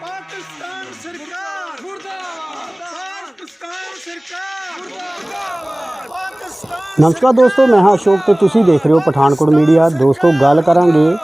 ਪਾਕਿਸਤਾਨ ਸਰਕਾਰ। ਮੁਰਦਾਬਾਦ। ਪਾਕਿਸਤਾਨ ਸਰਕਾਰ। ਮੁਰਦਾਬਾਦ। ਪਾਕਿਸਤਾਨ ਨਮਸਕਾਰ ਦੋਸਤੋ ਮੈਂ ਹਾਂ ਅਸ਼ੋਕ ਤੇ ਤੁਸੀਂ ਦੇਖ ਰਹੇ ਹੋ ਪਠਾਨਕੋਟ ਮੀਡੀਆ। ਦੋਸਤੋ ਗੱਲ ਕਰਾਂਗੇ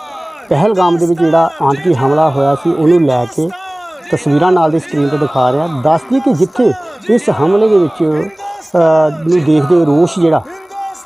ਪਹਿਲਗਾਮ ਦੇ ਵਿੱਚ ਜਿਹੜਾ ਆਤੰਕੀ ਹਮਲਾ ਹੋਇਆ ਸੀ ਉਹਨੂੰ ਲੈ ਕੇ ਤਸਵੀਰਾਂ ਨਾਲ ਦੀ ਸਕਰੀਨ ਤੇ ਦਿਖਾ ਰਿਹਾ। ਦੱਸਦੀ ਕਿ ਜਿੱਥੇ ਇਸ ਹਮਲੇ ਦੇ ਵਿੱਚ ਨੂੰ ਦੇਖਦੇ ਰੋਸ਼ ਜਿਹੜਾ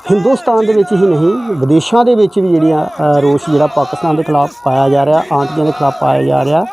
ਹਿੰਦੁਸਤਾਨ ਦੇ ਵਿੱਚ ਹੀ ਨਹੀਂ, ਵਿਦੇਸ਼ਾਂ ਦੇ ਵਿੱਚ ਵੀ ਜਿਹੜੀਆਂ ਰੋਸ਼ ਜਿਹੜਾ ਪਾਕਿਸਤਾਨ ਦੇ ਖਿਲਾਫ ਪਾਇਆ ਜਾ ਰਿਹਾ ਆਂਟੀਆਂ ਦੇ ਖਿਲਾਫ ਪਾਇਆ ਜਾ ਰਿਹਾ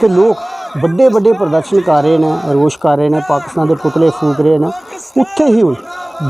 ਤੇ ਲੋਕ ਵੱਡੇ ਵੱਡੇ ਪ੍ਰਦਰਸ਼ਨ ਕਰ ਰਹੇ ਨੇ, ਰੋਸ਼ ਕਰ ਰਹੇ ਨੇ, ਪਾਕਿਸਤਾਨ ਦੇ ਪੁਤਲੇ ਫੂਕ ਰਹੇ ਨੇ। ਉੱਥੇ ਹੀ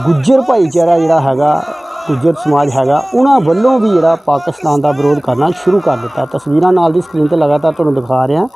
ਗੁੱਜਰ ਭਾਈਚਾਰਾ ਜਿਹੜਾ ਹੈਗਾ ਗੁੱਜਰ ਸਮਾਜ ਹੈਗਾ, ਉਹਨਾਂ ਵੱਲੋਂ ਵੀ ਜਿਹੜਾ ਪਾਕਿਸਤਾਨ ਦਾ ਵਿਰੋਧ ਕਰਨਾ ਸ਼ੁਰੂ ਕਰ ਦਿੱਤਾ। ਤਸਵੀਰਾਂ ਨਾਲ ਦੀ ਸਕਰੀਨ ਤੇ ਲਗਾਤਾਰ ਤੁਹਾਨੂੰ ਦਿਖਾ ਰਿਹਾ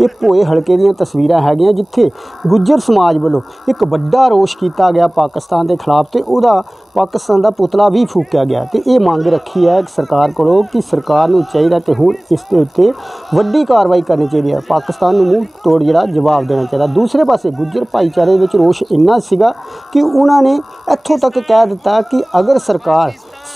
ਇਹ ਭੋਏ ਹਲਕੇ ਦੀਆਂ ਤਸਵੀਰਾਂ ਹੈਗੀਆਂ, ਜਿੱਥੇ ਗੁੱਜਰ ਸਮਾਜ ਵੱਲੋਂ ਇੱਕ ਵੱਡਾ ਰੋਸ਼ ਕੀਤਾ ਗਿਆ ਪਾਕਿਸਤਾਨ ਦੇ ਖਿਲਾਫ ਤੇ ਉਹਦਾ ਪਾਕਿਸਤਾਨ ਦਾ ਪੁਤਲਾ ਵੀ ਫੂਕਿਆ ਗਿਆ। ਤੇ ਇਹ ਮੰਗ ਰੱਖੀ ਹੈ ਸਰਕਾਰ ਕੋਲੋਂ ਕਿ ਸਰਕਾਰ ਨੂੰ ਚਾਹੀਦਾ ਕਿ ਹੁਣ ਇਸ ਦੇ ਉੱਤੇ ਵੱਡੀ ਕਾਰਵਾਈ ਕਰਨੀ ਚਾਹੀਦੀ ਹੈ। ਪਾਕਿਸਤਾਨ ਨੂੰ ਮੂੰਹ ਤੋੜ ਜਿਹੜਾ ਜਵਾਬ ਦੇਣਾ ਚਾਹੀਦਾ। ਦੂਸਰੇ ਪਾਸੇ ਗੁੱਜਰ ਭਾਈਚਾਰੇ ਵਿੱਚ ਰੋਸ਼ ਇੰਨਾ ਸੀਗਾ ਕਿ ਉਹਨਾਂ ਨੇ ਇੱਥੋਂ ਤੱਕ ਕਹਿ ਦਿੱਤਾ ਕਿ ਅਗਰ ਸਰਕਾਰ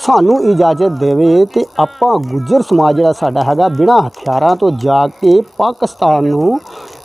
ਸਾਨੂੰ ਇਜਾਜ਼ਤ ਦੇਵੇ ਤੇ ਆਪਾਂ ਗੁੱਜਰ ਸਮਾਜ ਜਿਹੜਾ ਸਾਡਾ ਹੈਗਾ, ਬਿਨਾਂ ਹਥਿਆਰਾਂ ਤੋਂ ਜਾ ਕੇ ਪਾਕਿਸਤਾਨ ਨੂੰ,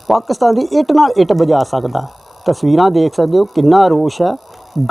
ਪਾਕਿਸਤਾਨ ਦੀ ਇੱਟ ਨਾਲ ਇੱਟ ਵਜਾ ਸਕਦਾ। ਤਸਵੀਰਾਂ ਦੇਖ ਸਕਦੇ ਹੋ, ਕਿੰਨਾ ਰੋਸ਼ ਹੈ।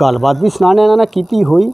ਗੱਲਬਾਤ ਵੀ ਸੁਣਾਣੇ ਇਹਨਾਂ ਨਾਲ ਕੀਤੀ ਹੋਈ।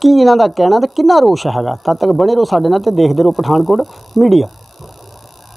ਕੀ ਇਹਨਾਂ ਦਾ ਕਹਿਣਾ ਤੇ ਕਿੰਨਾ ਰੋਸ਼ ਹੈਗਾ? ਤਦ ਤੱਕ ਬਣੇ ਰਹੋ ਸਾਡੇ ਨਾਲ ਤੇ ਦੇਖਦੇ ਰਹੋ ਪਠਾਨਕੋਟ ਮੀਡੀਆ।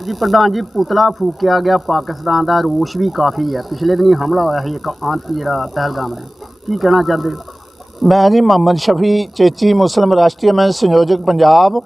ਜੀ ਪ੍ਰਧਾਨ ਜੀ, ਪੁਤਲਾ ਫੂਕਿਆ ਗਿਆ ਪਾਕਿਸਤਾਨ ਦਾ। ਰੋਸ਼ ਵੀ ਕਾਫੀ ਹੈ। ਪਿਛਲੇ ਦਿਨੀ ਹਮਲਾ ਹੋਇਆ ਸੀ ਇੱਕ ਆਂਤੀ ਜਿਹੜਾ ਪਹਿਲਗਾਮ ਦੇ। ਕੀ ਕਹਿਣਾ ਚਾਹੁੰਦੇ ਹੋ? ਮੈਂ ਜੀ ਮੁਹੰਮਦ ਸ਼ਫੀ, ਚੇਚੀ ਮੁਸਲਿਮ ਰਾਸ਼ਟਰੀ ਮੈਂ ਸੰਯੋਜਕ ਪੰਜਾਬ।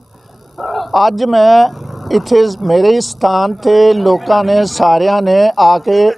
ਅੱਜ ਮੈਂ ਇੱਥੇ ਮੇਰੇ ਹੀ ਸਥਾਨ ਤੇ ਲੋਕਾਂ ਨੇ, ਸਾਰਿਆਂ ਨੇ ਆ ਕੇ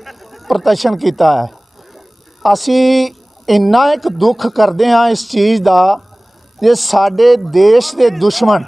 ਪ੍ਰਦਰਸ਼ਨ ਕੀਤਾ ਹੈ। ਅਸੀਂ ਇੰਨਾ ਇੱਕ ਦੁੱਖ ਕਰਦੇ ਹਾਂ ਇਸ ਚੀਜ਼ ਦਾ ਜੇ ਸਾਡੇ ਦੇਸ਼ ਦੇ ਦੁਸ਼ਮਣ,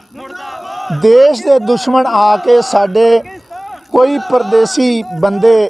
ਦੇਸ਼ ਦੇ ਦੁਸ਼ਮਣ ਆ ਕੇ ਸਾਡੇ ਕੋਈ ਪਰਦੇਸੀ ਬੰਦੇ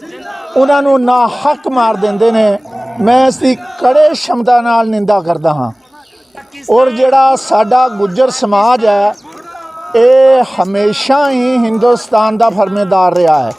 ਉਹਨਾਂ ਨੂੰ ਨਾ ਹੱਕ ਮਾਰ ਦਿੰਦੇ ਨੇ ਮੈਂ ਇਸ ਦੀ ਕੜੇ ਸ਼ਮਤਾ ਨਾਲ ਨਿੰਦਾ ਕਰਦਾ ਹਾਂ। ਔਰ ਜਿਹੜਾ ਸਾਡਾ ਗੁੱਜਰ ਸਮਾਜ ਹੈ, ਇਹ ਹਮੇਸ਼ਾ ਹੀ ਹਿੰਦੁਸਤਾਨ ਦਾ ਫਰਮੇਦਾਰ ਰਿਹਾ ਹੈ।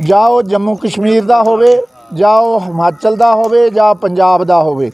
ਜਾਂ ਉਹ ਜੰਮੂ ਕਸ਼ਮੀਰ ਦਾ ਹੋਵੇ ਜਾਂ ਉਹ ਹਿਮਾਚਲ ਦਾ ਹੋਵੇ, ਜਾਂ ਪੰਜਾਬ ਦਾ ਹੋਵੇ,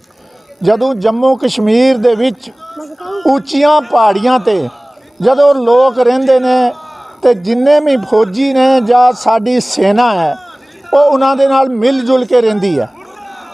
ਜਦੋਂ ਜੰਮੂ ਕਸ਼ਮੀਰ ਦੇ ਵਿੱਚ ਉੱਚੀਆਂ ਪਹਾੜੀਆਂ ਤੇ ਜਦੋਂ ਲੋਕ ਰਹਿੰਦੇ ਨੇ ਤੇ ਜਿੰਨੇ ਵੀ ਫੌਜੀ ਨੇ ਜਾਂ ਸਾਡੀ ਸੈਨਾ ਹੈ, ਉਹ ਉਹਨਾਂ ਦੇ ਨਾਲ ਮਿਲ ਜੁਲ ਕੇ ਰਹਿੰਦੀ ਹੈ।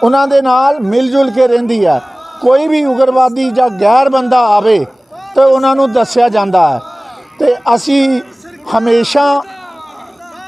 ਉਹਨਾਂ ਦੇ ਨਾਲ ਮਿਲ ਜੁਲ ਕੇ ਰਹਿੰਦੀ ਹੈ। ਕੋਈ ਵੀ ਉਗਰਵਾਦੀ ਜਾਂ ਗੈਰ ਬੰਦਾ ਆਵੇ ਤੇ ਉਹਨਾਂ ਨੂੰ ਦੱਸਿਆ ਜਾਂਦਾ ਹੈ। ਤੇ ਅਸੀਂ ਹਮੇਸ਼ਾ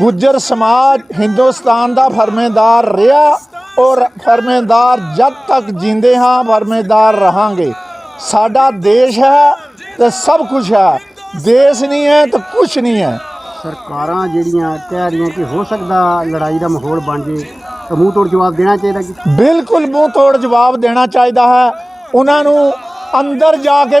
ਗੁੱਜਰ ਸਮਾਜ ਹਿੰਦੁਸਤਾਨ ਦਾ ਫਰਮੇਦਾਰ ਰਿਹਾ ਔਰ ਫਰਮੇਦਾਰ ਜਦ ਤੱਕ ਜਿੰਦੇ ਹਾਂ ਫਰਮੇਦਾਰ ਰਹਾਂਗੇ। ਸਾਡਾ ਦੇਸ਼ ਹੈ ਤੇ ਸਭ ਕੁਝ ਹੈ। ਦੇਸ਼ ਨਹੀਂ ਹੈ ਤਾਂ ਕੁਝ ਨਹੀਂ ਹੈ। ਸਰਕਾਰਾਂ ਜਿਹੜੀਆਂ ਕਹਿ ਰਹੀਆਂ ਕਿ ਹੋ ਸਕਦਾ ਲੜਾਈ ਦਾ ਮਾਹੌਲ ਬਣ ਜੇ। ਤਾਂ ਮੂੰਹ ਤੋੜ ਜਵਾਬ ਦੇਣਾ ਚਾਹੀਦਾ ਕਿ ਬਿਲਕੁਲ ਮੂੰਹ ਤੋੜ ਜਵਾਬ ਦੇਣਾ ਚਾਹੀਦਾ ਹੈ। ਉਹਨਾਂ ਨੂੰ ਅੰਦਰ ਜਾ ਕੇ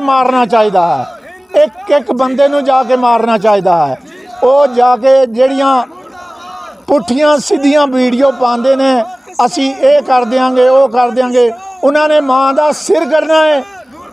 ਮਾਰਨਾ ਚਾਹੀਦਾ ਹੈ। ਇੱਕ ਇੱਕ ਬੰਦੇ ਨੂੰ ਜਾ ਕੇ ਮਾਰਨਾ ਚਾਹੀਦਾ ਹੈ। ਉਹ ਜਾ ਕੇ ਜਿਹੜੀਆਂ ਪੁੱਠੀਆਂ ਸਿੱਧੀਆਂ ਵੀਡੀਓ ਪਾਉਂਦੇ ਨੇ, ਅਸੀਂ ਇਹ ਕਰ ਦਿਆਂਗੇ, ਉਹ ਕਰ ਦਿਆਂਗੇ। ਉਹਨਾਂ ਨੇ ਮਾਂ ਦਾ ਸਿਰ ਕਰਨਾ ਹੈ।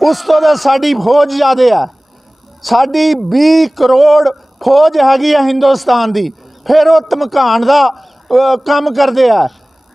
ਉਸ ਤੋਂ ਤਾਂ ਸਾਡੀ ਫੌਜ ਜ਼ਿਆਦੇ ਆ। ਸਾਡੀ 20 ਕਰੋੜ ਫੌਜ ਹੈਗੀ ਆ ਹਿੰਦੁਸਤਾਨ ਦੀ। ਫਿਰ ਉਹ ਧਮਕਾਣ ਦਾ ਕੰਮ ਕਰਦੇ ਆ।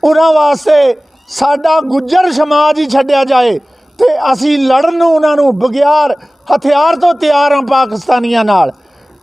ਉਹਨਾਂ ਵਾਸਤੇ ਸਾਡਾ ਗੁੱਜਰ ਸਮਾਜ ਹੀ ਛੱਡਿਆ ਜਾਏ ਤੇ ਅਸੀਂ ਲੜਨ ਨੂੰ ਉਹਨਾਂ ਨੂੰ ਬਗਿਆਰ ਹਥਿਆਰ ਤੋਂ ਤਿਆਰ ਹਾਂ ਪਾਕਿਸਤਾਨੀਆਂ ਨਾਲ।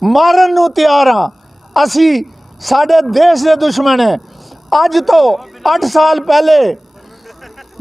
ਮਾਰਨ ਨੂੰ ਤਿਆਰ ਹਾਂ। ਅਸੀਂ ਸਾਡੇ ਦੇਸ਼ ਦੇ ਦੁਸ਼ਮਣ ਹੈ। ਅੱਜ ਤੋਂ 8 ਸਾਲ ਪਹਿਲੇ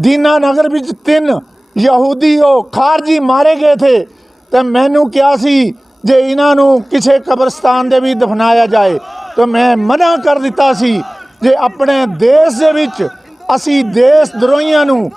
ਦੀਨਾ ਨਗਰ ਵਿੱਚ ਤਿੰਨ ਯਹੂਦੀ ਉਹ ਖਾਰਜੀ ਮਾਰੇ ਗਏ ਥੇ ਤੇ ਮੈਨੂੰ ਕਿਹਾ ਸੀ ਜੇ ਇਹਨਾਂ ਨੂੰ ਕਿਸੇ ਕਬਰਸਤਾਨ ਦੇ ਵੀ ਦਫਨਾਇਆ ਜਾਏ, ਤਾਂ ਮੈਂ ਮਨਾ ਕਰ ਦਿੱਤਾ ਸੀ। ਜੇ ਆਪਣੇ ਦੇਸ਼ ਦੇ ਵਿੱਚ ਅਸੀਂ ਦੇਸ਼ ਦਰੋਹੀਆਂ ਨੂੰ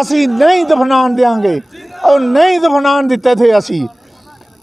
ਅਸੀਂ ਨਹੀਂ ਦਫਨਾਣ ਦਿਆਂਗੇ, ਉਹ ਨਹੀਂ ਦਫਨਾਣ ਦਿੱਤੇ ਥੇ ਅਸੀਂ।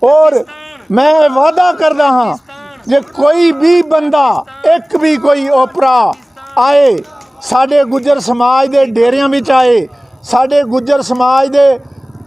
ਔਰ ਮੈਂ ਵਾਅਦਾ ਕਰਦਾ ਹਾਂ, ਜੇ ਕੋਈ ਵੀ ਬੰਦਾ, ਇੱਕ ਵੀ ਕੋਈ ਓਪਰਾ ਆਏ, ਸਾਡੇ ਗੁੱਜਰ ਸਮਾਜ ਦੇ ਡੇਰਿਆਂ ਵਿੱਚ ਆਏ, ਸਾਡੇ ਗੁੱਜਰ ਸਮਾਜ ਦੇ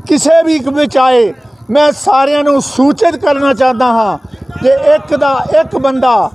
ਕਿਸੇ ਵੀ ਵਿੱਚ ਆਏ, ਮੈਂ ਸਾਰਿਆਂ ਨੂੰ ਸੂਚਿਤ ਕਰਨਾ ਚਾਹੁੰਦਾ ਹਾਂ, ਜੇ ਇੱਕ ਦਾ ਇੱਕ ਬੰਦਾ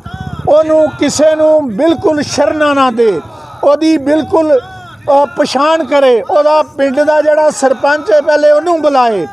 ਉਹਨੂੰ ਕਿਸੇ ਨੂੰ ਬਿਲਕੁਲ ਸ਼ਰਨਾ ਨਾ ਦੇ। ਉਹਦੀ ਬਿਲਕੁਲ ਪਛਾਣ ਕਰੇ। ਉਹਦਾ ਪਿੰਡ ਦਾ ਜਿਹੜਾ ਸਰਪੰਚ ਹੈ, ਪਹਿਲੇ ਉਹਨੂੰ ਬੁਲਾਏ।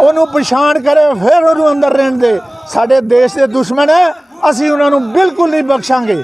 ਉਹਨੂੰ ਪਛਾਣ ਕਰੇ, ਫਿਰ ਉਹਨੂੰ ਅੰਦਰ ਰਹਿਣ ਦੇ। ਸਾਡੇ ਦੇਸ਼ ਦੇ ਦੁਸ਼ਮਣ ਹੈ, ਅਸੀਂ ਉਹਨਾਂ ਨੂੰ ਬਿਲਕੁਲ ਨਹੀਂ ਬਖਸ਼ਾਂਗੇ।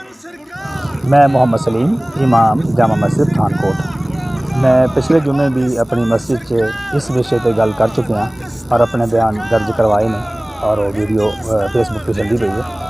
ਮੈਂ ਮੁਹੰਮਦ ਸਲੀਮ, ਇਮਾਮ ਜਾਮਾ ਮਸਜਿਦ ਖਾਨਕੋਟ ਮੈਂ ਪਿਛਲੇ ਜੁਮੇ ਵੀ ਆਪਣੀ ਮਸਜਿਦ 'ਚ ਇਸ ਵਿਸ਼ੇ ਤੇ ਗੱਲ ਕਰ ਚੁੱਕਿਆ ਔਰ ਆਪਣੇ ਬਿਆਨ ਦਰਜ ਕਰਵਾਏ ਨੇ ਔਰ ਉਹ ਵੀਡੀਓ ਫੇਸਬੁੱਕ ਤੇ ਚੱਲਦੀ ਗਈ ਹੈ।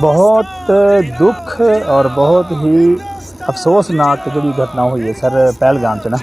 ਬਹੁਤ ਦੁੱਖ ਔਰ ਬਹੁਤ ਹੀ ਅਫਸੋਸਨਾਕ ਜਿਹੜੀ ਘਟਨਾ ਹੋਈ ਹੈ ਸਰ ਪਹਿਲਗਾਮ 'ਚ ਨਾ।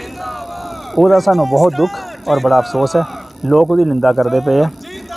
ਉਹਦਾ ਸਾਨੂੰ ਬਹੁਤ ਦੁੱਖ ਔਰ ਬੜਾ ਅਫਸੋਸ ਹੈ। ਲੋਕ ਉਹਦੀ ਨਿੰਦਾ ਕਰਦੇ ਪਏ ਆ।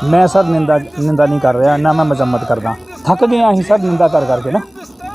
ਮੈਂ ਸਰ ਨਿੰਦਾ ਨਿੰਦਾ ਨਹੀਂ ਕਰ ਰਿਹਾ, ਨਾ ਮੈਂ ਮਜ਼ਮਤ ਕਰਦਾ। ਥੱਕ ਗਏ ਅਸੀਂ ਸਰ ਨਿੰਦਾ ਕਰ ਕਰਕੇ ਨਾ।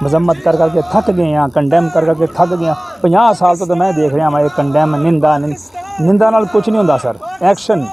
ਮਜ਼ਮਤ ਕਰ ਕਰਕੇ ਥੱਕ ਗਏ ਹਾਂ ਕੰਡੈਮ ਕਰ ਕਰਕੇ ਥੱਕ ਗਏ ਹਾਂ। 50 ਸਾਲ ਤੋਂ ਤਾਂ ਮੈਂ ਦੇਖ ਰਿਹਾ ਮੈਂ ਇਹ ਕੰਡੈਮ ਨਿੰਦਾ, ਨਿੰ- ਨਿੰਦਾ ਨਾਲ ਕੁਝ ਨਹੀਂ ਹੁੰਦਾ ਸਰ। ਐਕਸ਼ਨ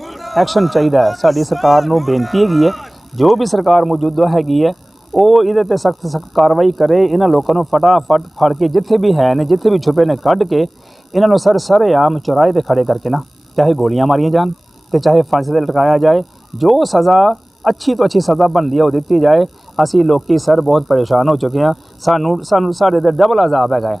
ਐਕਸ਼ਨ ਚਾਹੀਦਾ ਹੈ। ਸਾਡੀ ਸਰਕਾਰ ਨੂੰ ਬੇਨਤੀ ਹੈਗੀ ਹੈ। ਜੋ ਵੀ ਸਰਕਾਰ ਮੌਜੂਦਾ ਹੈਗੀ ਹੈ ਉਹ ਇਹਦੇ ਤੇ ਸਖਤ ਸਖਤ ਕਾਰਵਾਈ ਕਰੇ ਇਹਨਾਂ ਲੋਕਾਂ ਨੂੰ ਫਟਾਫਟ ਫੜ ਕੇ ਜਿੱਥੇ ਵੀ ਹੈ ਨੇ ਜਿੱਥੇ ਵੀ ਛੁਪੇ ਨੇ ਕੱਢ ਕੇ ਇਹਨਾਂ ਨੂੰ ਸਰ ਸਰੇਆਮ ਚੁਰਾਏ ਤੇ ਖੜੇ ਕਰਕੇ ਨਾ ਚਾਹੇ ਗੋਲੀਆਂ ਮਾਰੀਆਂ ਜਾਣ ਤੇ ਚਾਹੇ ਫਾਂਸੀ ਤੇ ਲਟਕਾਇਆ ਜਾਏ ਜੋ ਸਜ਼ਾ ਅੱਛੀ ਤੋਂ ਅੱਛੀ ਸਜ਼ਾ ਬਣਦੀ ਹੈ ਉਹ ਦਿੱਤੀ ਜਾਏ ਅਸੀਂ ਲੋਕੀ ਸਰ ਬਹੁਤ ਪਰੇਸ਼ਾਨ ਹੋ ਚੁੱਕੇ ਹਾਂ ਸਾਨੂੰ ਸਾਨੂੰ ਸਾਡੇ ਤੇ ਡਬਲ ਅਜ਼ਾਬ ਹੈਗਾ ਹੈ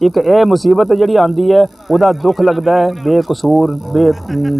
ਇੱਕ ਇਹ ਮੁਸੀਬਤ ਜਿਹੜੀ ਆਂਦੀ ਹੈ ਉਹਦਾ ਦੁੱਖ ਲੱਗਦਾ ਹੈ ਬੇਕਸੂਰ ਬੇ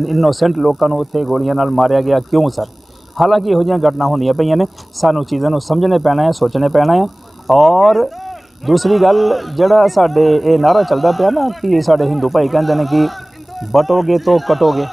ਇਨੋਸੈਂਟ ਲੋਕਾਂ ਨੂੰ ਉੱਥੇ ਗੋਲੀਆਂ ਨਾਲ ਮਾਰਿਆ ਗਿਆ ਕਿਉਂ ਸਰ ਹਾਲਾਂਕਿ ਇਹੋ ਜਿਹੀਆਂ ਘਟਨਾ ਹੁੰਦੀਆਂ ਪਈਆਂ ਨੇ, ਸਾਨੂੰ ਚੀਜ਼ਾਂ ਨੂੰ ਸਮਝਣੇ ਪੈਣਾ ਹੈ, ਸੋਚਣੇ ਪੈਣਾ ਹੈ ਔਰ ਦੂਸਰੀ ਗੱਲ ਜਿਹੜਾ ਸਾਡੇ ਇਹ ਨਾਰਾ ਚੱਲਦਾ ਪਿਆ ਨਾ ਕਿ ਸਾਡੇ ਹਿੰਦੂ ਭਾਈ ਕਹਿੰਦੇ ਨੇ ਕਿ ਬਟੋਗੇ ਤੋਂ ਕਟੋਗੇ,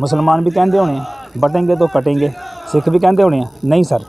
ਮੁਸਲਮਾਨ ਵੀ ਕਹਿੰਦੇ ਹੋਣੇ ਬਟेंगे ਤੋਂ ਕਟेंगे ਸਿੱਖ ਵੀ ਕਹਿੰਦੇ ਹੋਣੇ ਨਹੀਂ ਸਰ,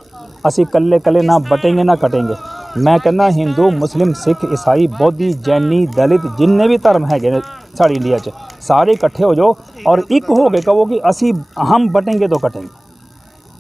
ਅਸੀਂ ਇਕੱਲੇ ਇਕੱਲੇ ਨਾ ਬਟेंगे ਨਾ ਕਟेंगे ਮੈਂ ਕਹਿੰਦਾ ਹਿੰਦੂ, ਮੁਸਲਿਮ, ਸਿੱਖ, ਈਸਾਈ, ਬੋਧੀ, ਜੈਨੀ, ਦਲਿਤ ਜਿੰਨੇ ਵੀ ਧਰਮ ਹੈਗੇ ਨੇ ਸਾਡੀ ਇੰਡੀਆ 'ਚ, ਸਾਰੇ ਇਕੱਠੇ ਹੋ ਜਾਓ ਔਰ ਇੱਕ ਹੋ ਕੇ ਕਹੋ ਕਿ ਅਸੀਂ ਹਮ ਬਟेंगे ਤੋਂ ਕਟेंगे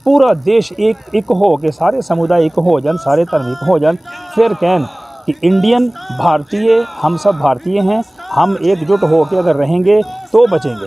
پورا دیش ایک ایک ہو ਕੇ سارے ਸਮੁਦਾਇ ایک ہو ਜਾਣ سارے ਧਰਮ ایک ہو ਜਾਣ پھر ਕਹਿਣ کہ انڈین بھارتیے، ہم سب بھارتیے ہیں، ہم ایک جٹ ہو کے اگر رہیں گے تو بچیں گے۔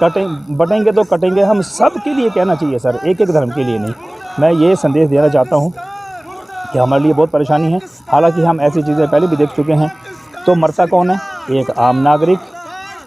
کٹیں بٹیں گے تو کٹیں گے۔ ہم سب کے لیے کہنا چاہیے سر، ایک ایک دھرم کے لیے نہیں۔ میں یہ سندیش دینا چاہتا ہوں کہ ہمارے لیے بہت پریشانی ہے۔ حالانکہ ہم ایسی چیزیں پہلے بھی دیکھ چکے ہیں۔ تو مرتا کون ہے؟ ایک عام ناگرک،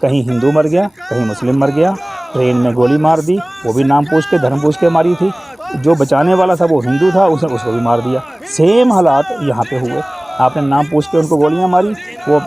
کہیں ہندو مر گیا، کہیں مسلم مر گیا۔ ٹرین میں گولی مار دی، وہ بھی نام پوچھ کے، دھرم پوچھ کے ماری تھی۔ جو بچانے والا تھا، وہ ہندو تھا، اس نے اس کو بھی مار دیا۔ سیم حالات یہاں پہ ہوئے۔ آپ نے نام پوچھ کے ان کو گولیاں ماری۔ وہ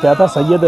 کیا تھا، سید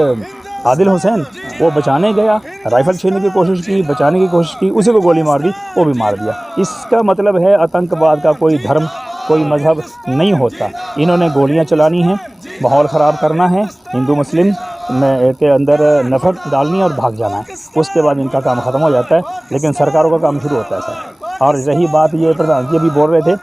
عادل حسین؟ وہ بچانے گیا، رائفل چھیننے کی کوشش کی، بچانے کی کوشش کی اسے کو گولی مار دی، وہ بھی مار دیا۔ اس کا مطلب ہے، آتنکواد کا کوئی دھرم، کوئی مذہب نہیں ہوتا۔ انہوں نے گولیاں چلانی ہیں، ماحول خراب کرنا ہے، ہندو مسلم میں کے اندر نفرت ڈالنی ہے اور بھاگ جانا ہے۔ اس کے بعد ان کا کام ختم ہو جاتا ہے، لیکن سرکاروں کا کام شروع ہوتا ہے سر۔ اور رہی بات یہ پردھان جی بھی بول رہے تھے،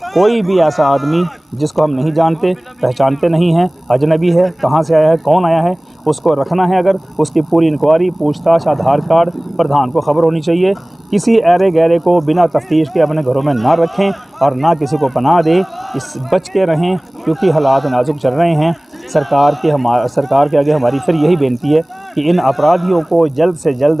کوئی بھی ایسا آدمی جس کو ہم نہیں جانتے، پہچانتے نہیں ہیں، اجنبی ہے، کہاں سے آیا ہے، کون آیا ہے، اس کو رکھنا ہے۔ اگر اس کی پوری انکوائری پوچھ تاچھ آدھار کارڈ پردھان کو خبر ہونی چاہیے، کسی ایرے گہرے کو بنا تفتیش کے اپنے گھروں میں نہ رکھیں اور نہ کسی کو پناہ دیں، اس بچ کے رہیں، کیونکہ حالات نازک چل رہے ہیں۔ سرکار کے ہمارا سرکار کے آگے ہماری پھر یہی بینتی ہے کہ ان اپرادھیوں کو جلد سے جلد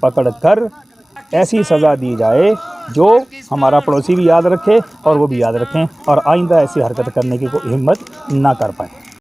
پکڑ کر ایسی سزا دی جائے جو ہمارا پڑوسی بھی یاد رکھے اور وہ بھی یاد رکھیں اور آئندہ ایسی حرکت کرنے کی کوئی ہمت نہ کر پائیں۔